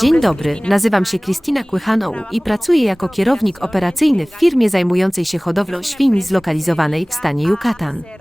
Dzień dobry, nazywam się Quijano. Krystyna Kłychanoł i pracuję jako kierownik operacyjny w firmie zajmującej się hodowlą świń zlokalizowanej w stanie Yucatan. Eh.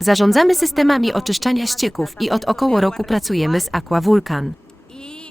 Zarządzamy systemami oczyszczania ścieków i od około roku pracujemy z Aqua Vulcan. Y,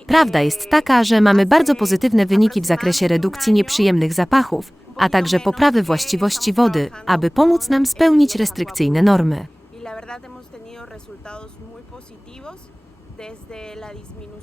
Prawda eh, jest taka, że mamy bardzo pozytywne wyniki w zakresie redukcji nieprzyjemnych zapachów, a także poprawy właściwości wody, aby pomóc nam spełnić restrykcyjne normy. Verdad hemos tenido resultados muy positivos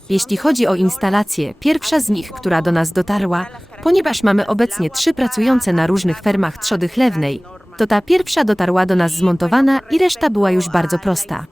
Jeśli chodzi o instalację, pierwsza z nich, która do nas dotarła, ponieważ mamy obecnie trzy pracujące na różnych fermach trzody chlewnej, to ta pierwsza dotarła do nas zmontowana i reszta była już bardzo prosta.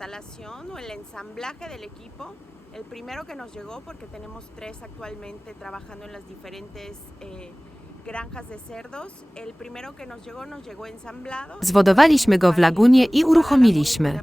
El primero que nos llegó, porque tenemos tres actualmente trabajando en las diferentes eh, granjas de cerdos, el primero que nos llegó nos llegó ensamblado. Zwodowaliśmy go w lagunie i uruchomiliśmy.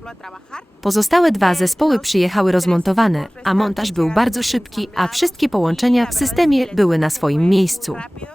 Pozostałe dwa zespoły przyjechały rozmontowane, a montaż był bardzo szybki, a wszystkie połączenia w systemie były na swoim miejscu. Y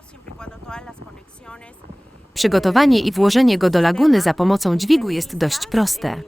Przygotowanie i włożenie go do laguny za pomocą dźwigu jest dość proste. Eh,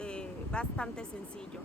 eh, bastante sencillo.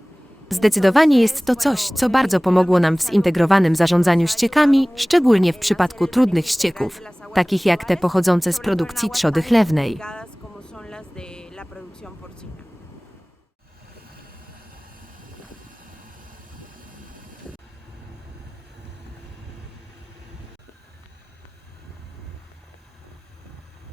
Zdecydowanie jest to coś, co bardzo pomogło nam w zintegrowanym zarządzaniu ściekami, szczególnie w przypadku trudnych ścieków, takich jak te pochodzące z produkcji trzody chlewnej.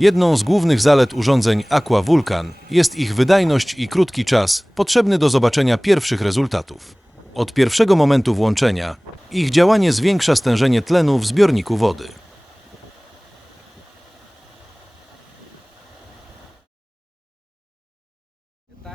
Jedną z głównych zalet urządzeń Aqua Vulcan jest ich wydajność i krótki czas potrzebny do zobaczenia pierwszych rezultatów. Od pierwszego momentu włączenia ich działanie zwiększa stężenie tlenu w zbiorniku wody.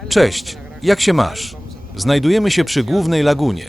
Cześć, jak się masz? Znajdujemy się przy głównej lagunie.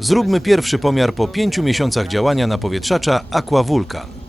Zróbmy pierwszy pomiar po pięciu miesiącach działania napowietrzacza Aqua Vulcan.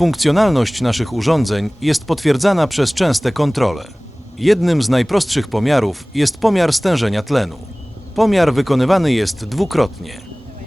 Funkcjonalność naszych urządzeń jest potwierdzana przez częste kontrole. Jednym z najprostszych pomiarów jest pomiar stężenia tlenu. Pomiar wykonywany jest dwukrotnie.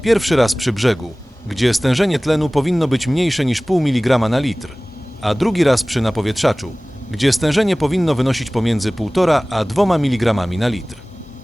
Pierwszy raz przy brzegu, gdzie stężenie tlenu powinno być mniejsze niż 0,5 mg na litr, a drugi raz przy napowietrzaczu, gdzie stężenie powinno wynosić pomiędzy 1,5 a 2 mg na litr.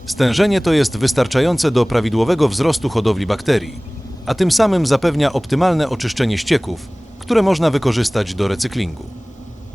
Stężenie to jest wystarczające do prawidłowego wzrostu hodowli bakterii, a tym samym zapewnia optymalne oczyszczenie ścieków, które można wykorzystać do recyklingu.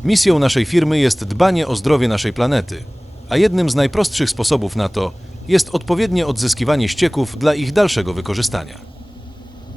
Misją naszej firmy jest dbanie o zdrowie naszej planety, a jednym z najprostszych sposobów na to jest odpowiednie odzyskiwanie ścieków dla ich dalszego wykorzystania.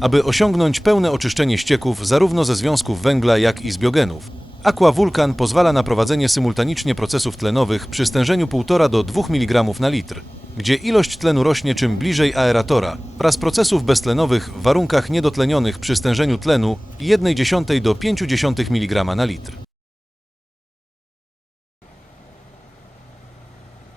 Aby osiągnąć pełne oczyszczenie ścieków zarówno ze związków węgla, jak i z biogenów, Aqua Vulcan pozwala na prowadzenie symultanicznie procesów tlenowych przy stężeniu 1,5 do 2 mg na litr, gdzie ilość tlenu rośnie czym bliżej aeratora oraz procesów beztlenowych w warunkach niedotlenionych przy stężeniu tlenu 1,1 do 0,5 mg na litr.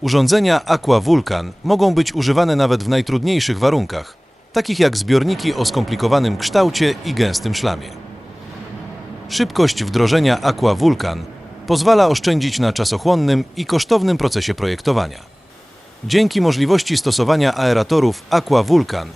Urządzenia Aqua Vulcan mogą być używane nawet w najtrudniejszych warunkach, takich jak zbiorniki o skomplikowanym kształcie i gęstym szlamie. Szybkość wdrożenia Aqua Vulcan pozwala oszczędzić na czasochłonnym i kosztownym procesie projektowania. Dzięki możliwości stosowania aeratorów Aqua Vulcan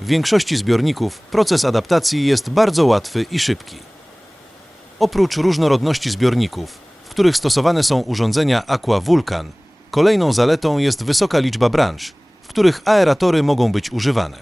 w większości zbiorników proces adaptacji jest bardzo łatwy i szybki. Oprócz różnorodności zbiorników, w których stosowane są urządzenia Aqua Vulcan, kolejną zaletą jest wysoka liczba branż, w których aeratory mogą być używane.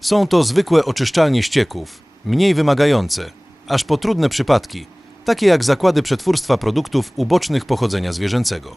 Są to zwykłe oczyszczalnie ścieków, mniej wymagające, aż po trudne przypadki, takie jak zakłady przetwórstwa produktów ubocznych pochodzenia zwierzęcego.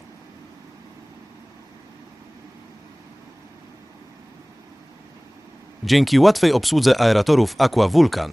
Dzięki łatwej obsłudze aeratorów Aqua Vulcan,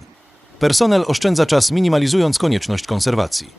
personel oszczędza czas minimalizując konieczność konserwacji.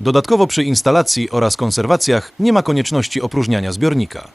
Dodatkowo przy instalacji oraz konserwacjach nie ma konieczności opróżniania zbiornika.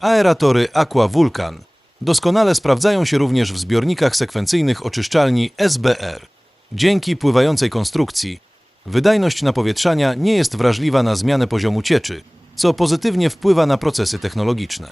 Aeratory Aqua Vulcan doskonale sprawdzają się również w zbiornikach sekwencyjnych oczyszczalni SBR. Dzięki pływającej konstrukcji wydajność napowietrzania nie jest wrażliwa na zmianę poziomu cieczy, co pozytywnie wpływa na procesy technologiczne.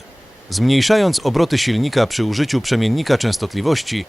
Zmniejszając obroty silnika przy użyciu przemiennika częstotliwości,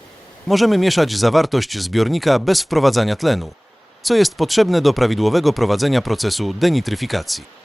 możemy mieszać zawartość zbiornika bez wprowadzania tlenu, co jest potrzebne do prawidłowego prowadzenia procesu denitryfikacji.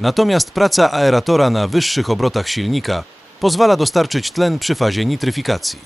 Natomiast praca aeratora na wyższych obrotach silnika Pozwala dostarczyć tlen przy fazie nitryfikacji.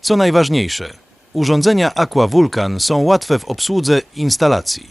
Co najważniejsze, urządzenia Aqua Vulcan są łatwe w obsłudze instalacji.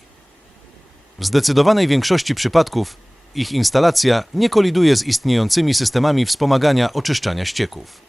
W zdecydowanej większości przypadków ich instalacja nie koliduje z istniejącymi systemami wspomagania oczyszczania ścieków.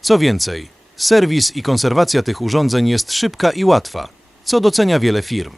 Co więcej, serwis i konserwacja tych urządzeń jest szybka i łatwa, co docenia wiele firm.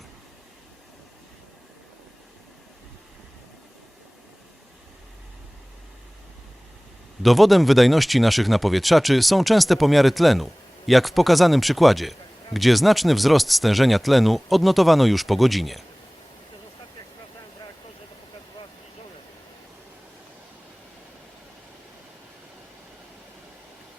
Dowodem wydajności naszych napowietrzaczy są częste pomiary tlenu, jak w pokazanym przykładzie, gdzie znaczny wzrost stężenia tlenu odnotowano już po godzinie.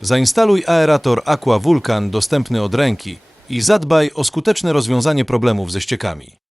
Zainstaluj aerator Aqua Vulcan dostępny od ręki i zadbaj o skuteczne rozwiązanie problemów ze ściekami.